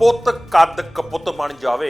ਪੁੱਤ ਕੱਦ ਕਪੁੱਤ ਬਣ ਜਾਵੇ,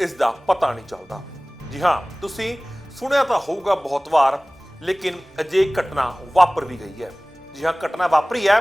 ਇਸ ਦਾ ਪਤਾ ਨਹੀਂ ਚੱਲਦਾ। ਜੀ ਹਾਂ, ਤੁਸੀਂ ਸੁਣਿਆ ਤਾਂ ਹੋਊਗਾ ਬਹੁਤ ਵਾਰ, ਲੇਕਿਨ ਅਜੇ ਘਟਨਾ ਵਾਪਰ ਵੀ ਗਈ ਹੈ। ਜੀ ਹਾਂ, ਘਟਨਾ ਵਾਪਰੀ ਹੈ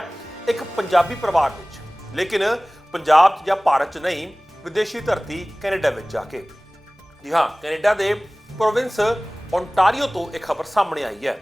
ਇੱਕ ਪੰਜਾਬੀ ਪਰਿਵਾਰ ਵਿੱਚ। ਲੇਕਿਨ ਪੰਜਾਬ 'ਚ ਜਾਂ ਭਾਰਤ 'ਚ ਨਹੀਂ, ਵਿਦੇਸ਼ੀ ਧਰਤੀ ਕੈਨੇਡਾ ਵਿੱਚ ਜਾ ਕੇ। ਜੀ ਹਾਂ, ਕੈਨੇਡਾ ਦੇ ਪ੍ਰੋਵਿੰਸ ਓਨਟਾਰੀਓ ਤੋਂ ਇਹ ਖਬਰ ਸਾਹਮਣੇ ਆਈ ਹੈ,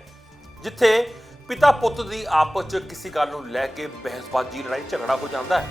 ਜਿੱਥੇ ਪਿਤਾ ਪੁੱਤ ਦੀ ਆਪਸ 'ਚ ਕਿਸੇ ਗੱਲ ਨੂੰ ਲੈ ਕੇ ਬਹਿਸਬਾਜ਼ੀ ਲੜਾਈ ਝਗੜਾ ਹੋ ਜਾਂਦਾ ਹੈ।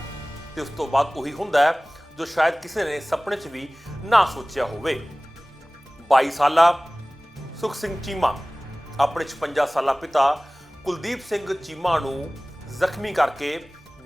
ਤੇ ਉਸ ਤੋਂ ਬਾਅਦ ਉਹੀ ਹੁੰਦਾ ਹੈ ਜੋ ਸ਼ਾਇਦ ਕਿਸੇ ਨੇ ਸੁਪਨੇ 'ਚ ਵੀ ਨਾ ਸੋਚਿਆ ਹੋਵੇ। 22 ਸਾਲਾ ਸੁਖ ਸਿੰਘ ਚੀਮਾ, ਆਪਣੇ 56 ਸਾਲਾ ਪਿਤਾ ਕੁਲਦੀਪ ਸਿੰਘ ਚੀਮਾ ਨੂੰ ਜ਼ਖਮੀ ਕਰਕੇ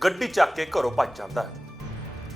ਗੱਡੀ ਚੱਕ ਕੇ ਘਰੋਂ ਭੱਜ ਜਾਂਦਾ ਹੈ।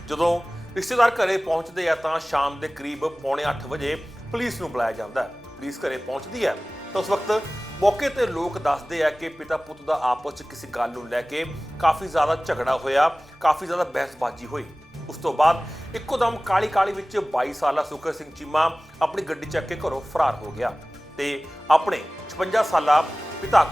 ਜਦੋਂ ਰਿਸ਼ਤੇਦਾਰ ਘਰੇ ਪਹੁੰਚਦੇ ਆ ਤਾਂ ਸ਼ਾਮ ਦੇ ਕਰੀਬ ਪੌਣੇ 8 ਵਜੇ ਪੁਲਿਸ ਨੂੰ ਬੁਲਾਇਆ ਜਾਂਦਾ ਹੈ। ਪੁਲਿਸ ਘਰੇ ਪਹੁੰਚਦੀ ਹੈ, ਤਾਂ ਉਸ ਵਕਤ ਮੌਕੇ ਤੇ ਲੋਕ ਦੱਸਦੇ ਆ ਕਿ ਪਿਤਾ ਪੁੱਤ ਦਾ ਆਪਸ 'ਚ ਕਿਸੇ ਗੱਲ ਨੂੰ ਲੈ ਕੇ ਕਾਫੀ ਜ਼ਿਆਦਾ ਝਗੜਾ ਹੋਇਆ, ਕਾਫੀ ਜ਼ਿਆਦਾ ਬਹਿਸਬਾਜ਼ੀ ਹੋਈ। ਉਸ ਤੋਂ ਬਾਅਦ ਇੱਕੋ ਦਮ ਕਾਲੀ ਕਾਲੀ ਵਿੱਚ 22 ਸਾਲਾ ਸੁਖਰ ਸਿੰਘ ਚੀਮਾ ਆਪਣੀ ਗੱਡੀ ਚੱਕ ਕੇ ਘਰੋਂ ਫਰਾਰ ਹੋ ਗਿਆ ਤੇ ਆਪਣੇ 56 ਸਾਲਾ ਪਿਤਾ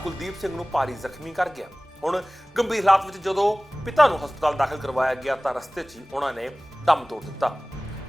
ਕੁਲਦੀਪ ਸਿੰਘ ਨੂੰ ਭਾਰੀ ਜ਼ਖਮੀ ਕਰ ਗਿਆ। ਹੁਣ ਗੰਭੀਰ ਹਾਲਤ ਵਿੱਚ ਜਦੋਂ ਪਿਤਾ ਨੂੰ ਹਸਪਤਾਲ ਦਾਖਲ ਕਰਵਾਇਆ ਗਿਆ ਤਾਂ ਰਸਤੇ 'ਚ ਹੀ ਉਹਨਾਂ ਨੇ ਦਮ ਤੋੜ ਦਿੱਤਾ।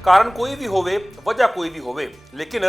ਕਾਰਨ ਕੋਈ ਵੀ ਹੋਵੇ, ਵਜ੍ਹਾ ਕੋਈ ਵੀ ਹੋਵੇ, ਲੇਕਿਨ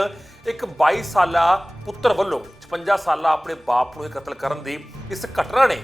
ਇੱਕ 22 ਸਾਲਾ ਪੁੱਤਰ ਵੱਲੋਂ 56 ਸਾਲਾ ਆਪਣੇ ਬਾਪ ਨੂੰ ਕਤਲ ਕਰਨ ਦੀ ਇਸ ਘਟਨਾ ਨੇ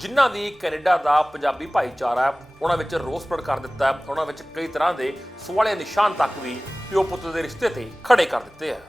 ਜਿਨ੍ਹਾਂ ਦੀ ਕੈਨੇਡਾ ਦਾ ਪੰਜਾਬੀ ਭਾਈਚਾਰਾ ਉਹਨਾਂ ਵਿੱਚ ਰੋਸ ਪ੍ਰਗਟ ਕਰ ਦਿੱਤਾ ਉਹਨਾਂ ਵਿੱਚ ਕਈ ਤਰ੍ਹਾਂ ਦੇ ਸਵਾਲੇ ਨਿਸ਼ਾਨ ਤੱਕ ਵੀ ਪਿਓ ਪੁੱਤ ਦੇ ਰਿਸ਼ਤੇ ਤੇ ਖੜੇ ਕਰ ਦਿੱਤੇ ਹੈ